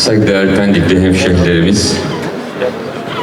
Saygıdeğer Pendikli hemşehrilerimiz,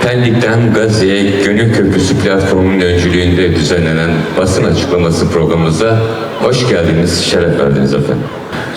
Pendik'ten Gazze'ye Gönül Köprüsü platformunun öncülüğünde düzenlenen basın açıklaması programımıza hoş geldiniz, şeref verdiniz efendim.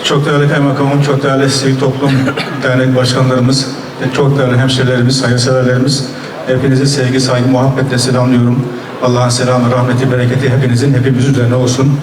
Çok değerli kaymakamım, çok değerli sivil toplum dernek başkanlarımız, çok değerli hemşehrilerimiz, hayırseverlerimiz, hepinizi sevgi, saygı, muhabbetle selamlıyorum. Allah'ın selamı, rahmeti, bereketi hepinizin, hepimiz üzerine olsun.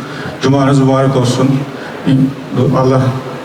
Cumanız mübarek olsun. Allah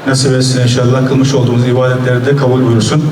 nasip etsin inşallah. Kılmış olduğumuz ibadetleri de kabul buyursun.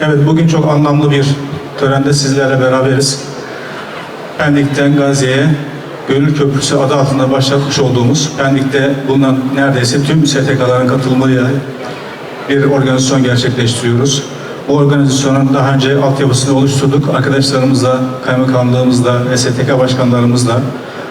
Evet, bugün çok anlamlı bir törende sizlerle beraberiz. Pendik'ten Gazze'ye Gönül Köprüsü adı altında başlatmış olduğumuz Pendik'te bulunan neredeyse tüm STK'ların katılımıyla bir organizasyon gerçekleştiriyoruz. Bu organizasyonun daha önce altyapısını oluşturduk. Arkadaşlarımızla, kaymakamlığımızla STK başkanlarımızla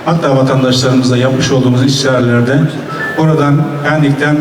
hatta vatandaşlarımızla yapmış olduğumuz işçilerde buradan Pendik'ten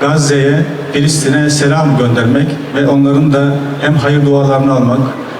Gazze'ye, Filistin'e selam göndermek ve onların da hem hayır dualarını almak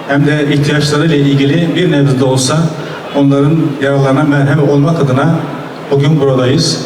hem de ihtiyaçlarıyla ilgili bir nebze de olsa onların yaralarına merhem olmak adına bugün buradayız.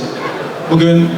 Bugün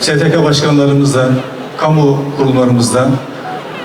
STK başkanlarımızla, kamu kurumlarımızla,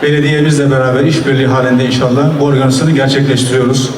belediyemizle beraber işbirliği halinde inşallah bu organizasyonu gerçekleştiriyoruz.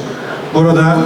Burada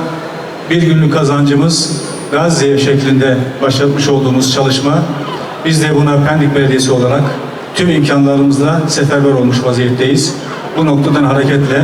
bir günlük kazancımız Gazze şeklinde başlatmış olduğumuz çalışma biz de buna Pendik Belediyesi olarak tüm imkanlarımızla seferber olmuş vaziyetteyiz. Bu noktadan hareketle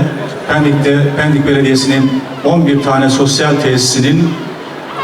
Pendik'te Pendik Belediyesi'nin 11 tane sosyal tesisinin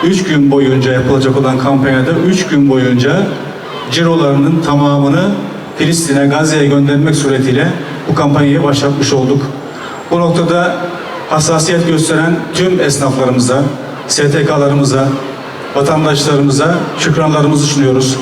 3 gün boyunca yapılacak olan kampanyada 3 gün boyunca cirolarının tamamını Filistin'e, Gazze'ye göndermek suretiyle bu kampanyayı başlatmış olduk. Bu noktada hassasiyet gösteren tüm esnaflarımıza, STK'larımıza, vatandaşlarımıza şükranlarımızı sunuyoruz.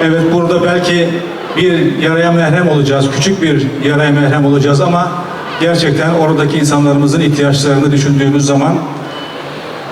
Evet burada belki bir yaraya merhem olacağız, küçük bir yaraya merhem olacağız ama gerçekten oradaki insanlarımızın ihtiyaçlarını düşündüğümüz zaman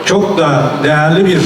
çok da değerli bir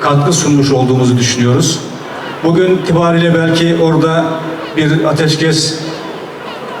katkı sunmuş olduğumuzu düşünüyoruz. Bugün itibariyle belki orada bir ateşkes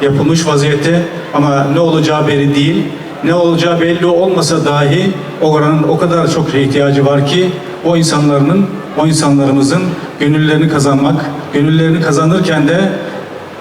yapılmış vaziyette ama ne olacağı belli değil. Ne olacağı belli olmasa dahi oranın o kadar çok ihtiyacı var ki o insanların, o insanlarımızın gönüllerini kazanmak, gönüllerini kazanırken de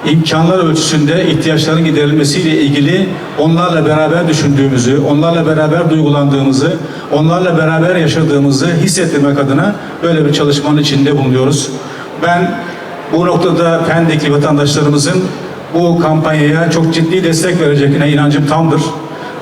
imkanlar ölçüsünde ihtiyaçların giderilmesiyle ilgili onlarla beraber düşündüğümüzü, onlarla beraber duygulandığımızı, onlarla beraber yaşadığımızı hissettirmek adına böyle bir çalışmanın içinde bulunuyoruz. Ben bu noktada Pendikli vatandaşlarımızın bu kampanyaya çok ciddi destek verecekine inancım tamdır.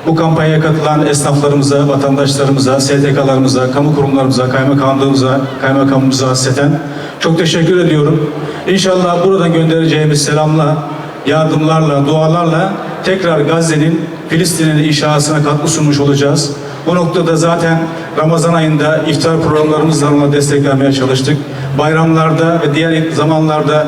Bu kampanyaya katılan esnaflarımıza, vatandaşlarımıza, STK'larımıza, kamu kurumlarımıza, kaymakamlığımıza, kaymakamımıza hasreten çok teşekkür ediyorum. İnşallah buradan göndereceğimiz selamla, yardımlarla, dualarla tekrar Gazze'nin, Filistin'in inşasına katkı sunmuş olacağız. Bu noktada zaten Ramazan ayında iftar programlarımızla ona destek vermeye çalıştık. Bayramlarda ve diğer zamanlarda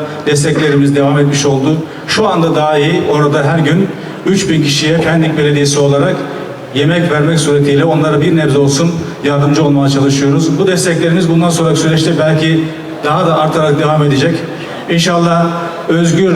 desteklerimiz devam etmiş oldu. Şu anda dahi orada her gün 3000 kişiye Pendik Belediyesi olarak yemek vermek suretiyle onlara bir nebze olsun yardımcı olmaya çalışıyoruz. Bu desteklerimiz bundan sonraki süreçte belki daha da artarak devam edecek. İnşallah özgür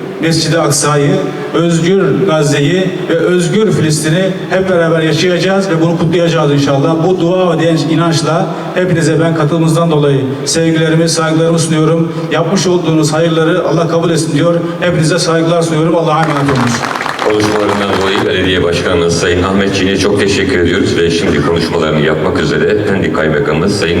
Mescid-i Aksa'yı, özgür Gazze'yi ve özgür Filistin'i hep beraber yaşayacağız ve bunu kutlayacağız inşallah. Bu dua ve inançla hepinize ben katılımınızdan dolayı sevgilerimi, saygılarımı sunuyorum. Yapmış olduğunuz hayırları Allah kabul etsin diyor. Hepinize saygılar sunuyorum. Allah'a emanet olunuz. Konuşmalarından dolayı Belediye Başkanımız Sayın Ahmet Çiğ'e çok teşekkür ediyoruz ve şimdi konuşmalarını yapmak üzere Pendik Kaymakamımız Sayın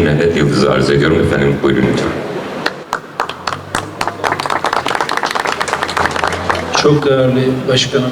Mehmet Yıldız'ı arz ediyorum. Efendim buyurun lütfen. Çok değerli başkanım,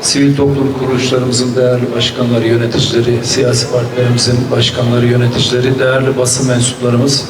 sivil toplum kuruluşlarımızın değerli başkanları, yöneticileri, siyasi partilerimizin başkanları, yöneticileri, değerli basın mensuplarımız,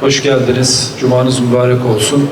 hoş geldiniz. Cumanız mübarek olsun.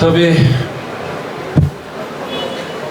Tabii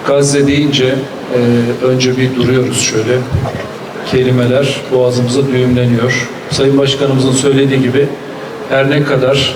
Gazze deyince e, önce bir duruyoruz şöyle. Kelimeler boğazımıza düğümleniyor. Sayın Başkanımızın söylediği gibi her ne kadar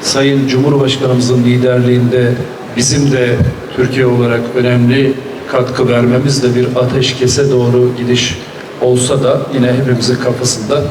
Sayın Cumhurbaşkanımızın liderliğinde bizim de Türkiye olarak önemli katkı vermemiz de bir ateşkese doğru gidiş olsa da yine hepimizin kafasında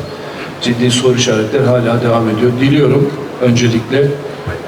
ciddi soru işaretleri hala devam ediyor. Diliyorum öncelikle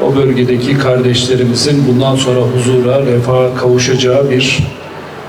o bölgedeki kardeşlerimizin bundan sonra huzura, refaha kavuşacağı bir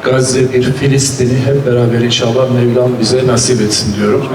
Gazze, bir Filistin'i hep beraber inşallah Mevlam bize nasip etsin diyorum.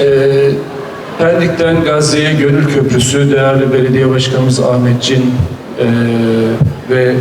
Ee, Pendik'ten Gazze'ye Gönül Köprüsü değerli belediye başkanımız Ahmet Cin e, ve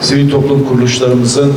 sivil toplum kuruluşlarımızın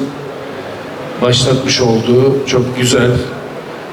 başlatmış olduğu çok güzel,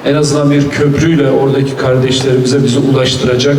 en azından bir köprüyle oradaki kardeşlerimize bizi ulaştıracak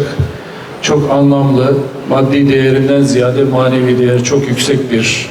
çok anlamlı, maddi değerinden ziyade manevi değer çok yüksek bir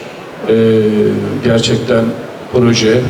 e, gerçekten proje.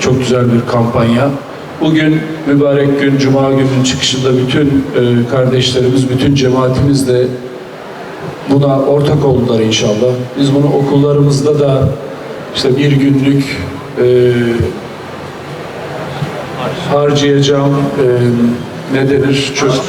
Çok güzel bir kampanya. Bugün mübarek gün, Cuma gününün çıkışında bütün e, kardeşlerimiz, bütün cemaatimiz de buna ortak oldular inşallah. Biz bunu okullarımızda da işte bir günlük e, harcayacağım e, ne denir çocuk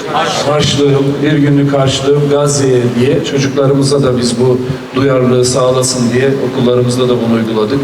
harçlığım bir günlük harçlığım Gazze'ye diye çocuklarımıza da biz bu duyarlılığı sağlasın diye okullarımızda da bunu uyguladık.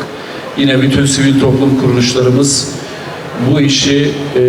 Yine bütün sivil toplum kuruluşlarımız bu işi e,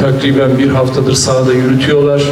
takriben bir haftadır sahada yürütüyorlar.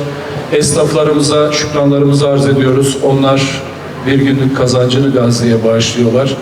Esnaflarımıza şükranlarımızı arz ediyoruz. Onlar bir günlük kazancını Gazze'ye bağışlıyorlar.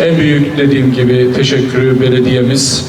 En büyük dediğim gibi teşekkürü belediyemiz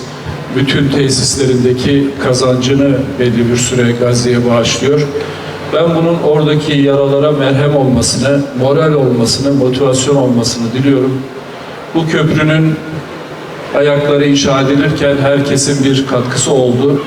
bütün tesislerindeki kazancını belli bir süre Gazze'ye bağışlıyor. Ben bunun oradaki yaralara merhem olmasını, moral olmasını, motivasyon olmasını diliyorum. Bu köprünün ayakları inşa edilirken herkesin bir katkısı oldu.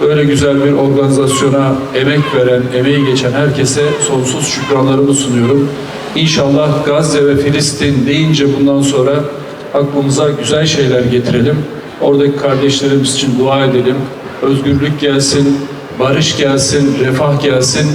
Böyle güzel bir organizasyona emek veren, emeği geçen herkese sonsuz şükranlarımı sunuyorum. İnşallah Gazze ve Filistin deyince bundan sonra aklımıza güzel şeyler getirelim. Oradaki kardeşlerimiz için dua edelim. Özgürlük gelsin, barış gelsin, refah gelsin.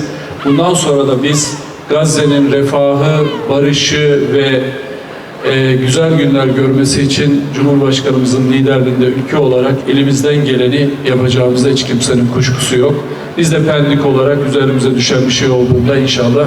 Bundan sonra da biz Gazze'nin refahı, barışı ve e, güzel günler görmesi için Cumhurbaşkanımızın liderliğinde ülke olarak elimizden geleni yapacağımızda hiç kimsenin kuşkusu yok. Biz de Pendik olarak üzerimize düşen bir şey olduğunda inşallah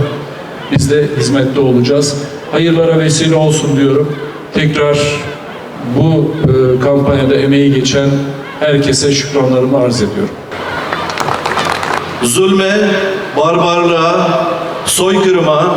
biz de hizmette olacağız. Hayırlara vesile olsun diyorum. Tekrar bu e, kampanyada emeği geçen herkese şükranlarımı arz ediyorum. zulme, barbarlığa, soykırıma,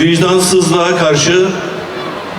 vicdansızlığa karşı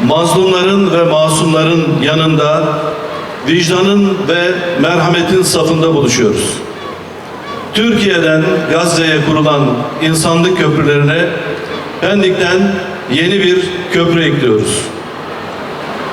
mazlumların ve masumların yanında vicdanın ve merhametin safında buluşuyoruz. Türkiye'den Gazze'ye kurulan insanlık köprülerine Pendik'ten yeni bir köprü ekliyoruz.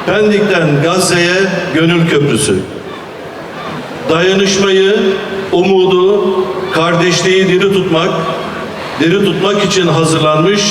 Pendik'ten Gazze'ye Gönül Köprüsü dayanışmayı, umudu, kardeşliği diri tutmak, diri tutmak için hazırlanmış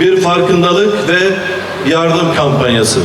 bir farkındalık ve yardım kampanyası.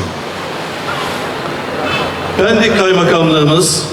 Pendik Kaymakamlığımız,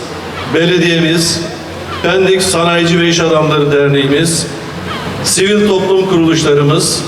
belediyemiz, Pendik Sanayici ve İş Adamları Derneğimiz, sivil toplum kuruluşlarımız,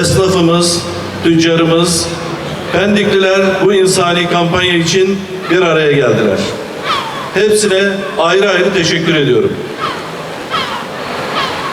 esnafımız, tüccarımız, Pendikliler bu insani kampanya için bir araya geldiler. Hepsine ayrı ayrı teşekkür ediyorum.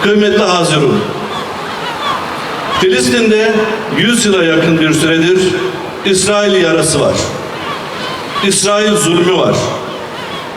Kıymetli Hazirun, Filistin'de 100 yıla yakın bir süredir İsrail yarası var. İsrail zulmü var.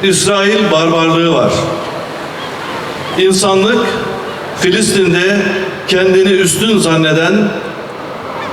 İsrail barbarlığı var. İnsanlık Filistin'de kendini üstün zanneden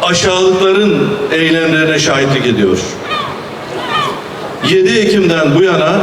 aşağılıkların eylemlerine şahitlik ediyor. 7 Ekim'den bu yana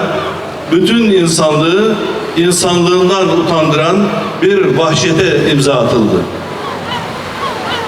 bütün insanlığı insanlığından utandıran bir vahşete imza atıldı.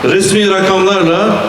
Resmi rakamlarla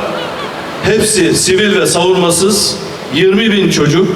hepsi sivil ve savunmasız 20 bin çocuk,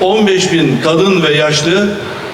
15 bin kadın ve yaşlı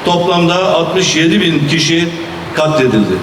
toplamda 67 bin kişi katledildi.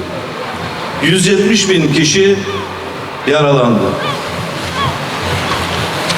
170 bin kişi yaralandı.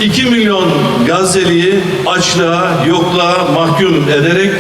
2 milyon Gazze'liyi açlığa, yokluğa mahkum ederek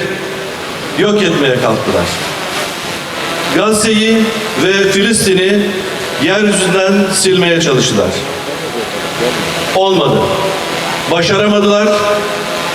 yok etmeye kalktılar. Gazze'yi ve Filistin'i yeryüzünden silmeye çalıştılar. Olmadı. Başaramadılar,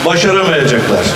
başaramayacaklar.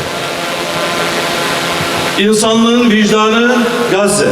İnsanlığın vicdanı Gazze.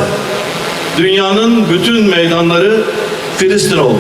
Dünyanın bütün meydanları Filistin oldu.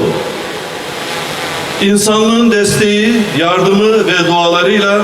İnsanlığın desteği, yardımı ve dualarıyla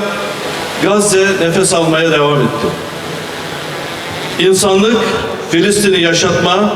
Gazze nefes almaya devam etti. İnsanlık Filistin'i yaşatma,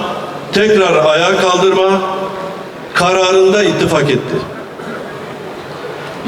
tekrar ayağa kaldırma kararında ittifak etti.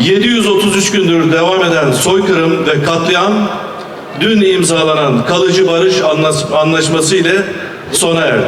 733 gündür devam eden soykırım ve katliam dün imzalanan kalıcı barış anlaş- anlaşması ile sona erdi.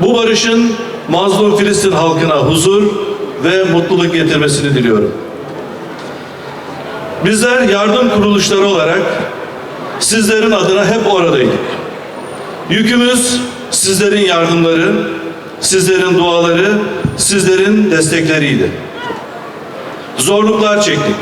Bu barışın mazlum Filistin halkına huzur ve mutluluk getirmesini diliyorum. Bizler yardım kuruluşları olarak sizlerin adına hep oradaydık. Yükümüz sizlerin yardımları, sizlerin duaları, sizlerin destekleriydi. Zorluklar çektik.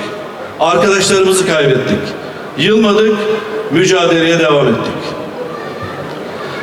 Arkadaşlarımızı kaybettik. Yılmadık, mücadeleye devam ettik.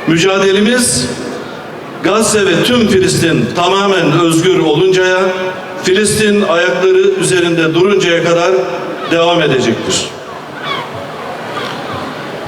Mücadelemiz Gazze ve tüm Filistin tamamen özgür oluncaya, Filistin ayakları üzerinde duruncaya kadar devam edecektir.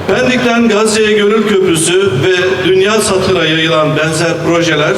Pendik'ten Gazze'ye Gönül Köprüsü ve dünya satına yayılan benzer projeler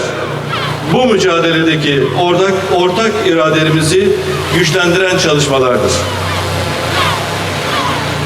bu mücadeledeki ortak, ortak iradelerimizi güçlendiren çalışmalardır.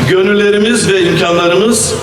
Gönüllerimiz ve imkanlarımız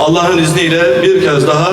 Allah'ın izniyle bir kez daha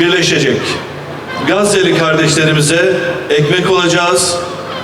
birleşecek. Gazze'li kardeşlerimize ekmek olacağız,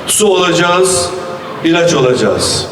su olacağız, ilaç olacağız.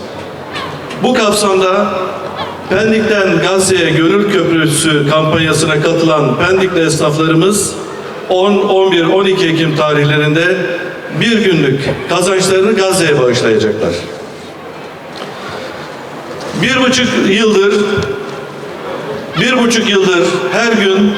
Bu kapsamda Pendik'ten Gazze'ye Gönül Köprüsü kampanyasına katılan Pendikli esnaflarımız 10, 11, 12 Ekim tarihlerinde bir günlük kazançlarını Gazze'ye bağışlayacaklar. Bir buçuk yıldır bir buçuk yıldır her gün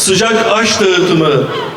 sıcak aş dağıtımı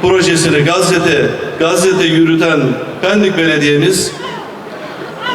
projesini Gazze'de Gazze'de yürüten Pendik Belediye'miz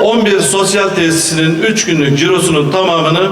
11 sosyal tesisinin 3 günlük cirosunun tamamını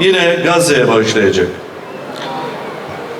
yine Gazze'ye bağışlayacak.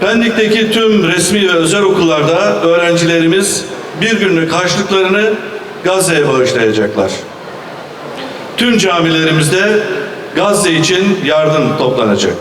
Pendik'teki tüm resmi ve özel okullarda öğrencilerimiz bir günlük harçlıklarını Gazze'ye bağışlayacaklar. Tüm camilerimizde Gazze için yardım toplanacak.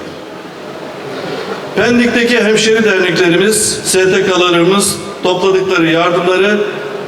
Pendik'teki hemşeri derneklerimiz, STK'larımız topladıkları yardımları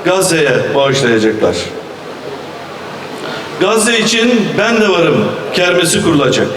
Gazze'ye bağışlayacaklar. Gazze için ben de varım kermesi kurulacak.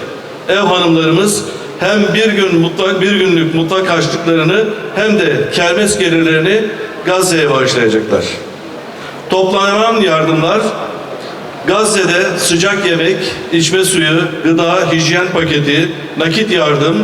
Ev hanımlarımız hem bir gün mutlak bir günlük mutlak harçlıklarını hem de kermes gelirlerini Gazze'ye bağışlayacaklar. Toplanan yardımlar Gazze'de sıcak yemek, içme suyu, gıda, hijyen paketi, nakit yardım,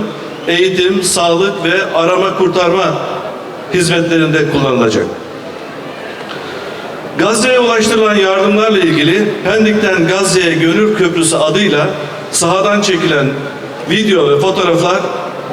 eğitim, sağlık ve arama kurtarma hizmetlerinde kullanılacak. Gazze'ye ulaştırılan yardımlarla ilgili Pendik'ten Gazze'ye Gönül Köprüsü adıyla sahadan çekilen video ve fotoğraflar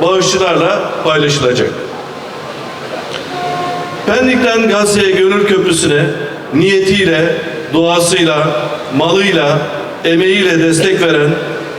bağışçılarla paylaşılacak. Pendik'ten Gazze'ye Gönül Köprüsü'ne niyetiyle, duasıyla, malıyla, emeğiyle destek veren,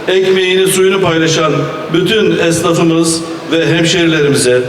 ekmeğini suyunu paylaşan bütün esnafımız ve hemşerilerimize,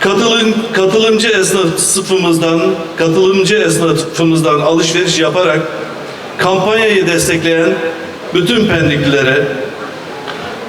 Katılım, katılımcı esnafımızdan, katılımcı esnafımızdan alışveriş yaparak kampanyayı destekleyen bütün pendiklilere,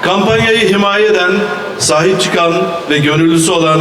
kampanyayı himaye eden, sahip çıkan ve gönüllüsü olan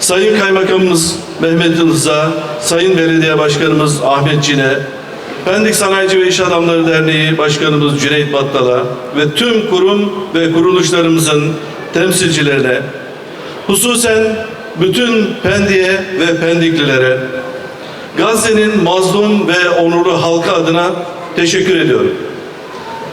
Sayın Kaymakamımız Mehmet Yıldız'a, Sayın Belediye Başkanımız Ahmet Cine, Pendik Sanayici ve İş Adamları Derneği Başkanımız Cüneyt Battal'a ve tüm kurum ve kuruluşlarımızın temsilcilerine, hususen bütün Pendik'e ve Pendiklilere, Gazze'nin mazlum ve onurlu halkı adına teşekkür ediyorum.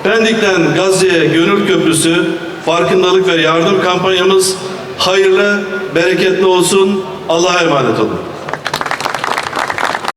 Pendik'ten Gazze'ye Gönül Köprüsü farkındalık ve yardım kampanyamız hayırlı, bereketli olsun. Allah'a emanet olun.